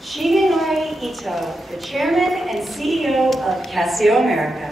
Shigenori Ito, the Chairman and CEO of Casio America.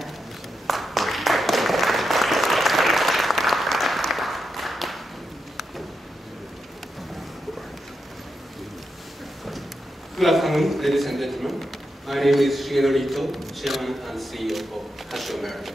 Good afternoon, ladies and gentlemen. My name is Shigenori Ito, Chairman and CEO of Casio America.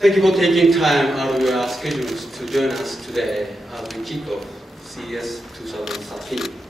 Thank you for taking time out of your schedules to join us today as we kick off CES 2013.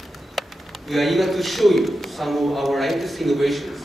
We are eager to show you some of our latest innovations.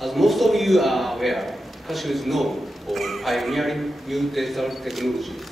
As most of you are aware, Casio is known for pioneering new digital technologies.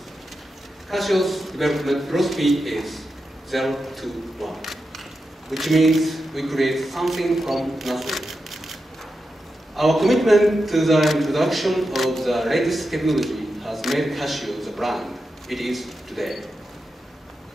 Casio's development philosophy is zero to one which means we create something from nothing. Our commitment to the introduction of the latest technology has made Casio the brand it is today.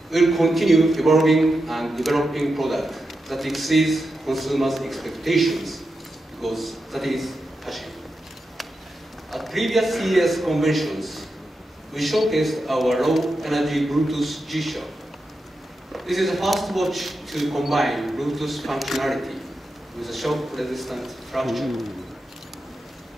We'll continue evolving and developing products that exceeds consumers' expectations because that is Casio. At previous CES conventions, we showcased our low-energy Bluetooth G-Shock this is the first watch to combine Bluetooth functionality with a shock-resistant structure. Mm.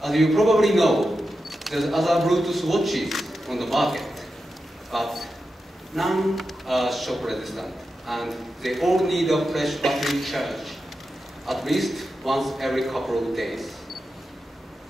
As you probably know, there's other Bluetooth watches on the market, but none are uh, shock-resistant, and they all need a fresh battery charge at least once every couple of days.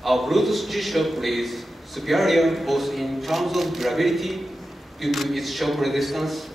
Our Bluetooth G-Shock is superior both in terms of durability due to its shock resistance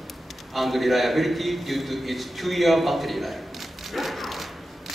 and reliability due to its two-year battery life.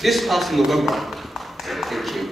This past November, thank you,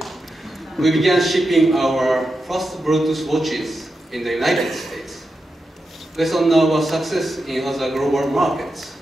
we began shipping our first Bluetooth watches in the United States. Based on our success in other global markets,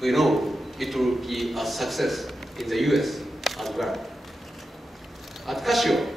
we know it will be a success in the US as well. At Casio,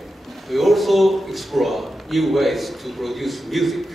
we also explore new ways to produce music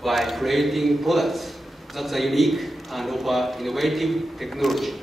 by creating products that are unique and offer innovative technology.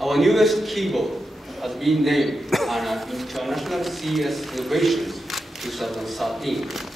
Our newest keyboard has been named an International CES Innovations 2013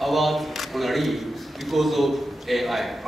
award honoree because of AI.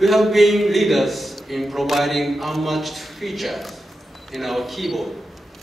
We have been leaders in providing unmatched features in our keyboard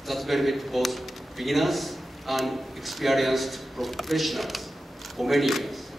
that benefit both beginners and experienced professionals for many years.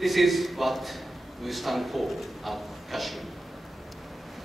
This is what we stand for at Casio.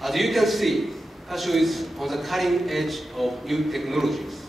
As you can see, Casio is on the cutting edge of new technologies.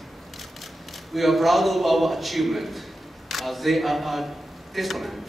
We are proud of our achievement as they are a testament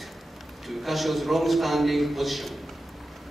to Casio's long-standing position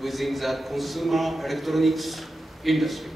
within the consumer electronics industry.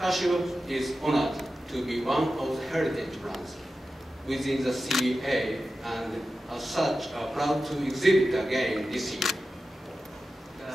Casio is honored to be one of the heritage brands within the CEA and as such, are proud to exhibit again this year.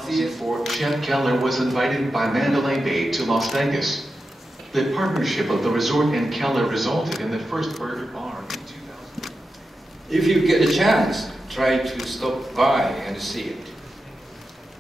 2004, Chet Keller was invited by Mandalay Bay to Las Vegas. The partnership of the resort and Keller resulted in the first burger bar in 2000. If you get a chance, try to stop by and see it.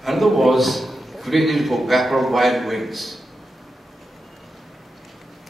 And the was created for Buffalo Wild Wings.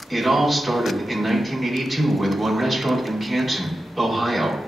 It all started in 1982 with one restaurant in Canton, Ohio.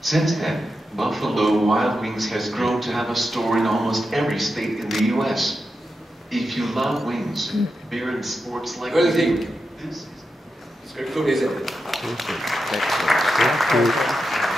Since then, Buffalo Wild Wings has grown to have a store in almost every state in the U.S. If you love wings, beer and sports like what do you think? This It's good food, isn't it?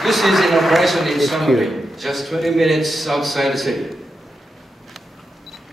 This is in operation in summary, just 20 minutes outside the city.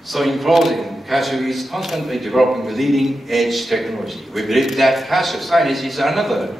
So in closing, Casio is constantly developing leading-edge technology. We believe that Casio Signage is another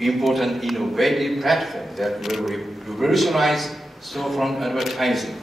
important innovative platform that will revolutionize storefront advertising.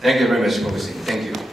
Thank you very much for listening. Thank you.